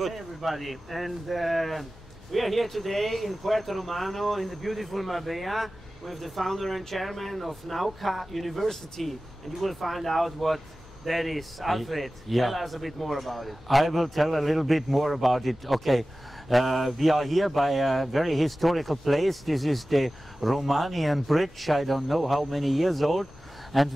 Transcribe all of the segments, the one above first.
Good. Hey everybody, and uh, we are here today in Puente Romano in the beautiful Marbella with the founder and chairman of Nauka University, and you will find out what that is. Alfred, yeah. tell us a bit more about it. I will tell a little bit more about it. Okay, uh, we are here by a very historical place. This is the Romanian Bridge. I don't know how many years old. And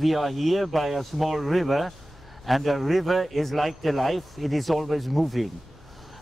we are here by a small river. And a river is like the life, it is always moving.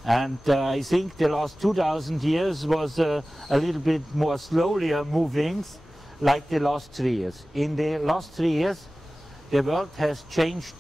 And uh, I think the last 2000 years was uh, a little bit more slowly moving like the last three years. In the last three years, the world has changed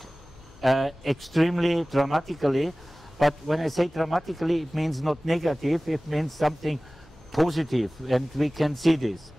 uh, extremely dramatically. But when I say dramatically, it means not negative, it means something positive, and we can see this.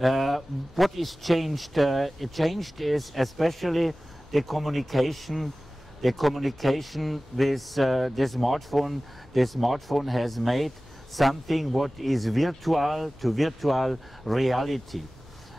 Uh, what is changed? Uh, it changed is especially the communication, the communication with uh, the smartphone. The smartphone has made something what is virtual to virtual reality.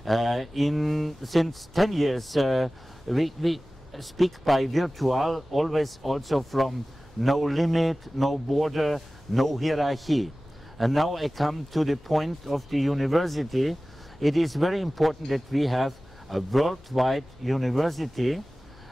Uh, in since 10 years, uh, we, we speak by virtual always also from no limit, no border, no hierarchy. And now I come to the point of the university. It is very important that we have a worldwide university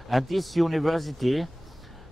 and this university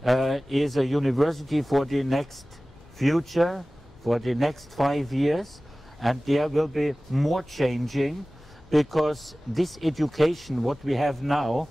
uh, is a university for the next future, for the next five years and there will be more changing because this education, what we have now,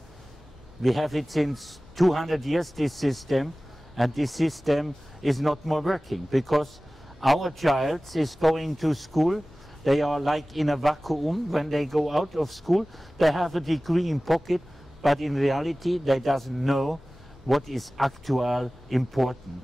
we have it since 200 years, this system, and this system is not more working because our child is going to school. They are like in a vacuum when they go out of school. They have a degree in pocket, but in reality, they doesn't know what is actual important.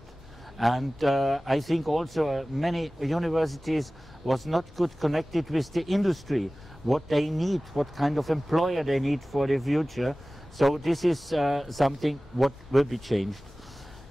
And uh, I think also uh, many universities was not good connected with the industry, what they need, what kind of employer they need for the future. So this is uh, something what will be changed.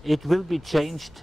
It will be changed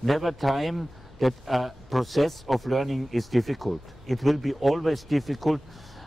never time that a process of learning is difficult. It will be always difficult.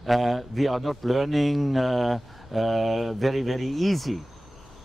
Uh, we are not learning uh, uh, very, very easy.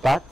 But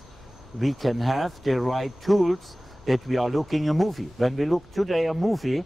we can have the right tools that we are looking a movie. When we look today a movie,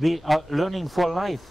we are learning for life.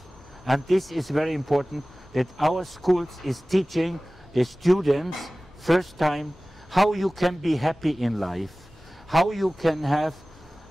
And this is very important that our schools is teaching the students first time how you can be happy in life, how you can have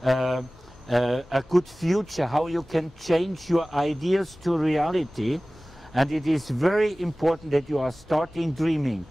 uh, uh, a good future, how you can change your ideas to reality. And it is very important that you are starting dreaming.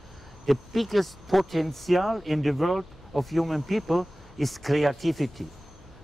The biggest potential in the world of human people is creativity.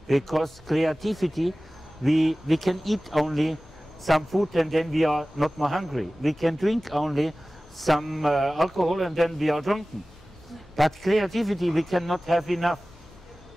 Because creativity, we, we can eat only some food and then we are not more hungry. We can drink only some uh, alcohol and then we are drunken. But creativity we cannot have enough.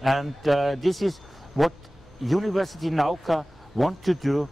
And uh, this is what University Nauka want to do,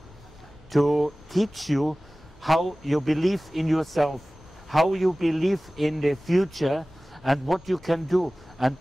to teach you how you believe in yourself, how you believe in the future and what you can do. And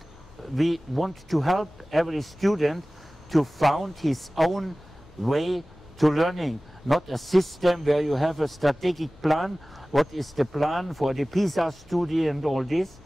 we want to help every student to found his own way to learning, not a system where you have a strategic plan, what is the plan for the PISA study and all this.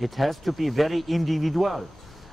It has to be very individual.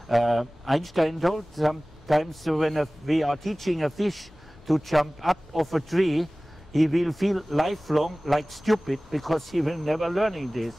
Uh, Einstein told sometimes when a, we are teaching a fish to jump up of a tree, he will feel lifelong like stupid because he will never learning this.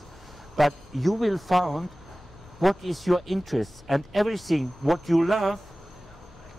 But you will find what is your interest and everything what you love,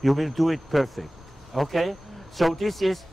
you will do it perfect. Okay? So this is,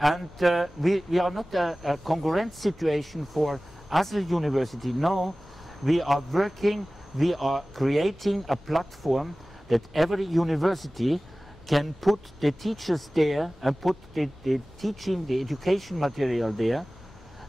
and uh, we, we are not a, a congruent situation for other university. No, we are working, we are creating a platform that every university can put the teachers there and put the, the teaching, the education material there,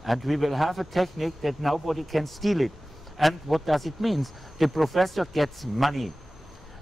and we will have a technique that nobody can steal it. And what does it mean? The professor gets money.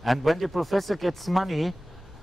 And when the professor gets money,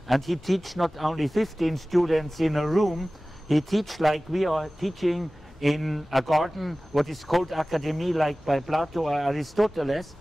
and he teach not only 15 students in a room, he teach like we are teaching in a garden, what is called academy, like by Plato or Aristoteles,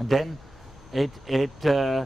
then it, it uh,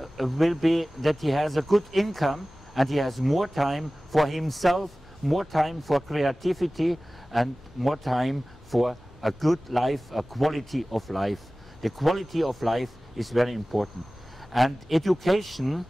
Uh, will be that he has a good income and he has more time for himself, more time for creativity and more time for a good life, a quality of life. The quality of life is very important. And education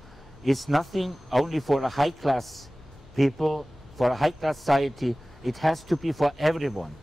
is nothing only for a high class people, for a high class society. It has to be for everyone.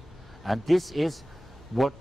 And this is what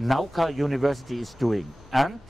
Nauka University is doing. And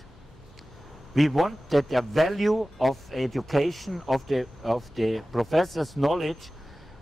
we want that the value of education, of the, of the professor's knowledge,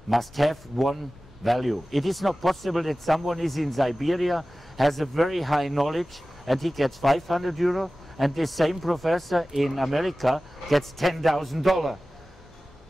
must have one value. It is not possible that someone is in Siberia, has a very high knowledge, and he gets 500 euro, and the same professor in America gets $10,000.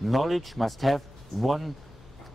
Knowledge must have one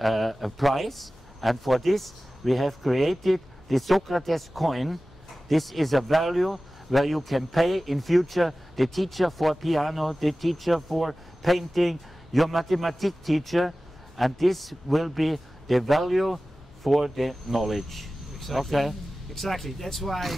uh, price, and for this we have created the Socrates coin. This is a value where you can pay in future the teacher for piano, the teacher for painting, your mathematics teacher, and this will be the value for the knowledge. Exactly. Okay? Exactly. That's why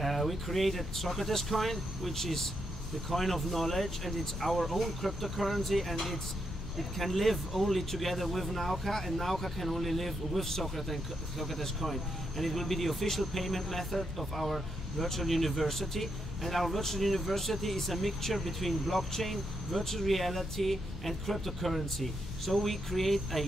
uh, we created Socrates coin, which is the coin of knowledge, and it's our own cryptocurrency, and it's it can live only together with Nauka, and Nauka can only live with Socrates, Socrates coin. And it will be the official payment method of our virtual university. And our virtual university is a mixture between blockchain, virtual reality, and cryptocurrency. So we create a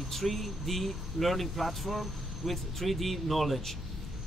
3D learning platform with 3D knowledge.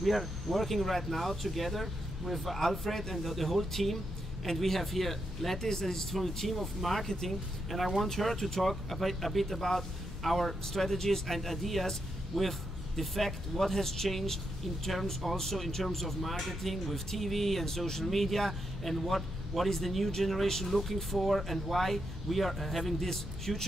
We are working right now together with Alfred and the, the whole team and we have here Lettice that is from the team of marketing. And I want her to talk a bit, a bit about our strategies and ideas with the fact what has changed in terms also in terms of marketing with TV and social media and what what is the new generation looking for and why we are having this huge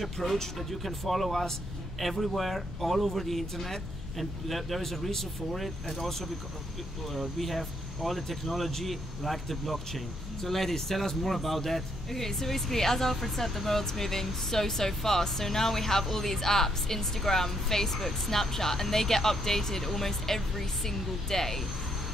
approach that you can follow us everywhere all over the internet. And there is a reason for it and also because uh, we have all the technology like the blockchain. So ladies, tell us more about that. Okay, so basically as Alfred said, the world's moving so, so fast. So now we have all these apps, Instagram, Facebook, Snapchat, and they get updated almost every single day.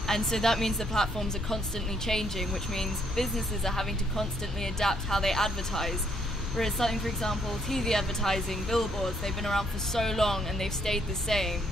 And so that means the platforms are constantly changing, which means businesses are having to constantly adapt how they advertise. Whereas something, for example, TV advertising, billboards, they've been around for so long and they've stayed the same.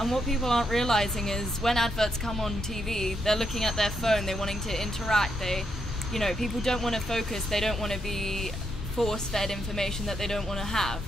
And what people aren't realizing is when adverts come on TV, they're looking at their phone, they're wanting to interact. They, you know, people don't want to focus. They don't want to be force-fed information that they don't want to have.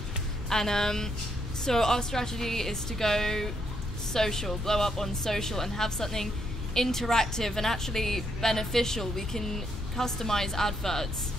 And um, so our strategy is to go social, blow up on social, and have something interactive and actually beneficial. We can customize adverts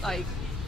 like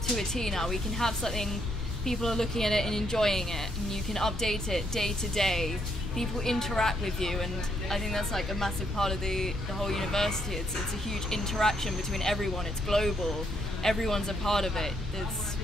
to a T now. We can have something people are looking at it and enjoying it, and you can update it day to day people interact with you and I think that's like a massive part of the, the whole university. It's, it's a huge interaction between everyone. It's global. Everyone's a part of it. It's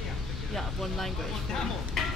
yeah, one language.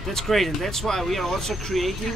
That's great and that's why we are also creating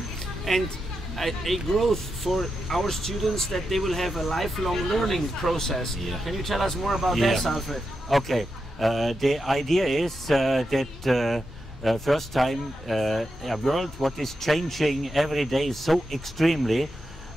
and a, a, growth for our students that they will have a lifelong learning process. Yeah. Can you tell us more about yeah. that, Alfred? Okay. Uh, the idea is uh, that uh, uh, first time uh, a world what is changing every day so extremely.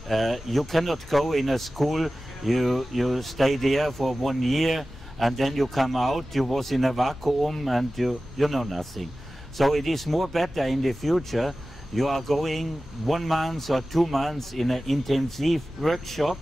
Uh, you cannot go in a school, you, you stay there for one year and then you come out, you was in a vacuum and you, you know nothing. So it is more better in the future. You are going one month or two months in an intensive workshop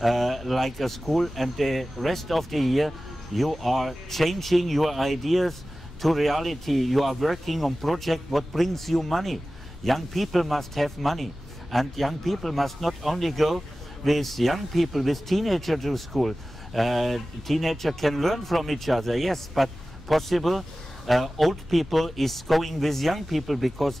uh, like a school and the rest of the year you are changing your ideas to reality. You are working on project what brings you money. Young people must have money. And young people must not only go with young people, with teenagers to school. Uh, teenager can learn from each other, yes, but possible uh, old people is going with young people because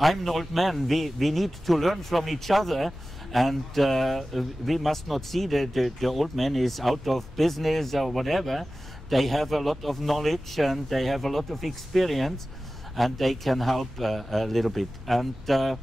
I'm an old man. We, we need to learn from each other and uh, we must not see that the, the old man is out of business or whatever they have a lot of knowledge and they have a lot of experience and they can help uh, a little bit. And uh,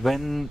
when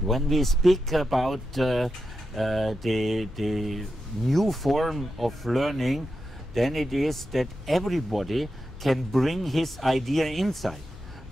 when we speak about uh, uh, the the new form of learning, then it is that everybody can bring his idea inside.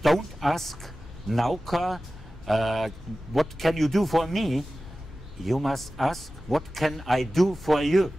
Don't ask Nauka, uh, what can you do for me? You must ask, what can I do for you?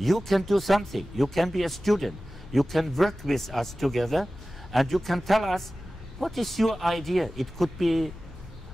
You can do something. You can be a student. You can work with us together and you can tell us what is your idea. It could be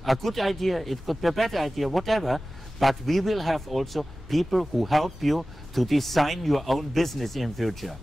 a good idea, it could be a bad idea, whatever. But we will have also people who help you to design your own business in future.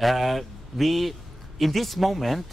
Uh, we, in this moment,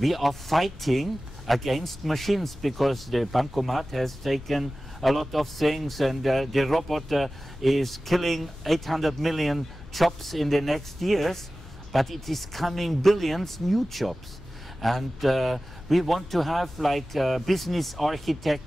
we are fighting against machines because the bankomat has taken a lot of things and uh, the robot uh, is killing 800 million jobs in the next years, but it is coming billions new jobs. And uh, we want to have like a business architect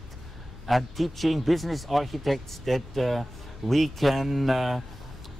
and teaching business architects that uh, we can uh,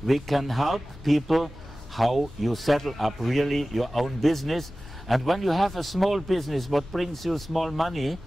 we can help people how you settle up really your own business. And when you have a small business, what brings you small money,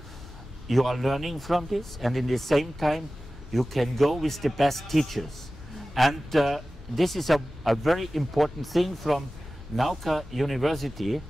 you are learning from this, and in the same time, you can go with the best teachers. And uh, this is a, a very important thing from Nauka University.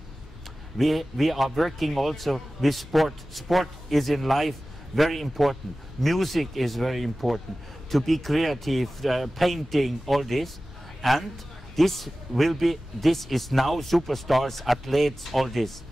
We, we are working also with sport. Sport is in life very important. Music is very important. To be creative, uh, painting, all this. And this will be, this is now superstars, athletes, all this.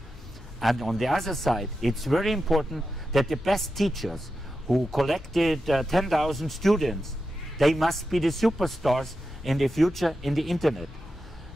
And on the other side, it's very important that the best teachers who collected uh, 10,000 students, they must be the superstars in the future in the internet.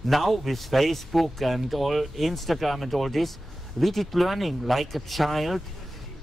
Now with Facebook and all Instagram and all this, we did learning like a child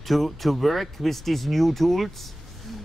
to, to work with these new tools.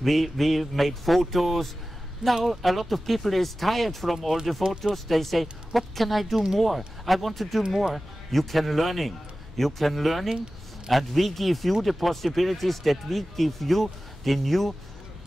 We, we made photos. Now a lot of people is tired from all the photos. They say, what can I do more? I want to do more. You can learning. You can learning and we give you the possibilities that we give you the new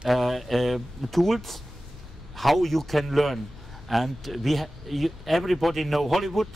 uh, uh, tools how you can learn. And we you, everybody know Hollywood.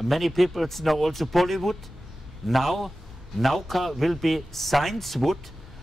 Many people know also Bollywood. Now Nauka will be Science Wood.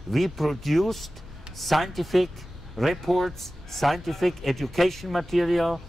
We produced scientific reports, scientific education material.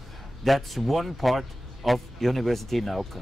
That's one part of University Nauka.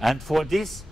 And for this,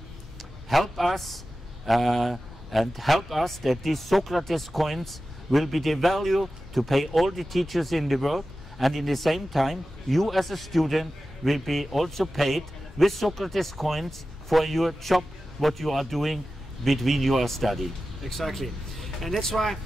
help us uh, and help us that these Socrates coins will be the value to pay all the teachers in the world and in the same time you as a student will be also paid with Socrates coins for your job what you are doing between your study. Exactly. And that's why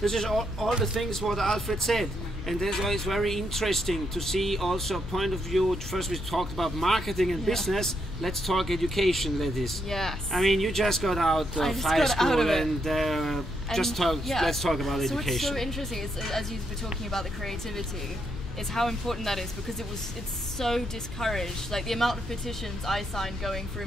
this is all, all the things what Alfred said. And that's why it's very interesting to see also a point of view. First, we talked about marketing and Yeah. business. Let's talk education, ladies. Yes. I mean, you just got out of high school, out of and, uh, just And, talk. yeah, Let's talk about so education. what's so interesting is, as you were talking about the creativity, is how important that is because it was it's so discouraged. Like the amount of petitions I signed going through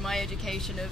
my education of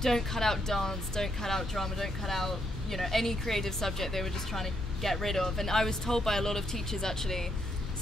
don't cut out dance, don't cut out drama, don't cut out you know any creative subject they were just trying to get rid of. And I was told by a lot of teachers actually.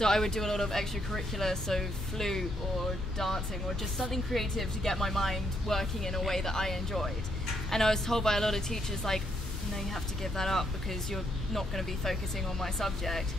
So I would do a lot of extracurricular, so flute or dancing or just something creative to get my mind working in a way that I enjoyed. And I was told by a lot of teachers like, no, you have to give that up because you're not going to be focusing on my subject.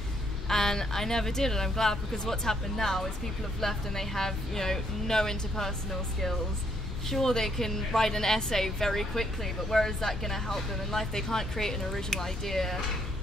And I never did, and I'm glad because what's happened now is people have left and they have, you know, no interpersonal skills. Sure, they can write an essay very quickly, but where is that going to help them in life? They can't create an original idea.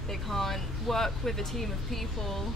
They can't work with a team of people.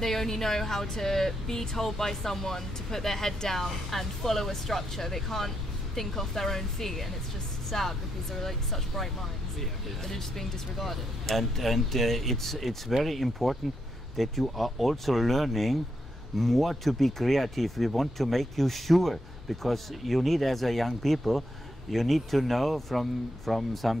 They only know how to be told by someone to put their head down and follow a structure. They can't think off their own feet, and it's just sad because they're like such bright minds Yeah. that are just being disregarded. and and uh, it's it's very important that you are also learning more to be creative we want to make you sure because you need as a young people you need to know from from some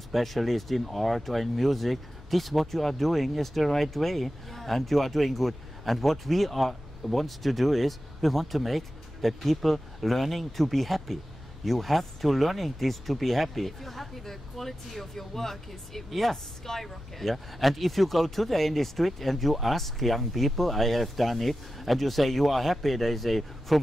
specialist in art or in music this what you are doing is the right way Yeah. and you are doing good and what we are wants to do is we want to make that people learning to be happy you have to learning this to be happy If you're happy, the quality of your work is it will Yeah. skyrocket. Yeah, and if you go today in the street and you ask young people, I have done it, and you say you are happy, they say, from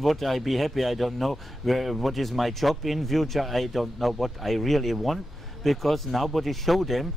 what I be happy, I don't know where, what is my job in future, I don't know what I really want, because nobody show them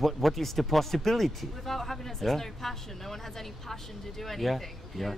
what, what is the possibility. Without happiness, Yeah. there's no passion. No one has any passion to do anything Yeah, yeah.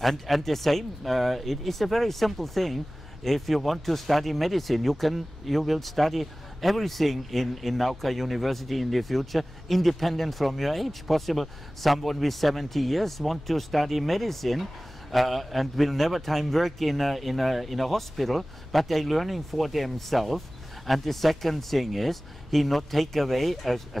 And, and the same, uh, it is a very simple thing. If you want to study medicine, you can, you will study everything in, in Nauka University in the future, independent from your age. Possible someone with 70 years want to study medicine uh, and will never time work in a, in, a, in a hospital, but they're learning for themselves. And the second thing is, he not take away a, a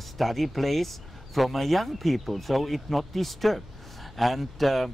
study place from a young people, so it not disturb. And uh,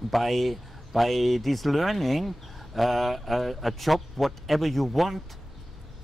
by by this learning, uh, a, a job, whatever you want,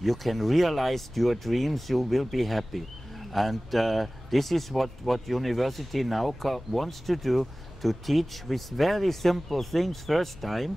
you can realize your dreams, you will be happy. And uh, this is what, what University now wants to do, to teach with very simple things first time,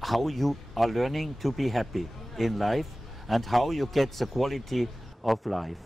how you are learning to be happy in life and how you get the quality of life.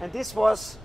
And this was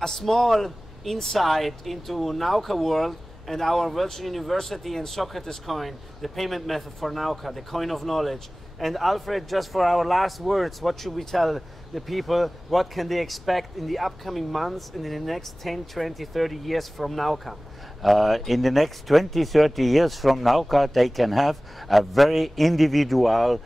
a small insight into Nauka world and our virtual university and Socrates coin, the payment method for Nauka, the coin of knowledge. And Alfred, just for our last words, what should we tell the people? What can they expect in the upcoming months and in the next 10, 20, 30 years from Nauka? Uh, in the next 20, 30 years from Nauka, they can have a very individual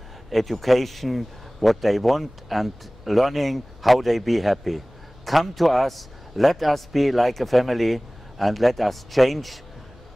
education, what they want, and learning how they be happy. Come to us, let us be like a family, and let us change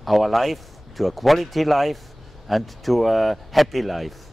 our life to a quality life and to a happy life.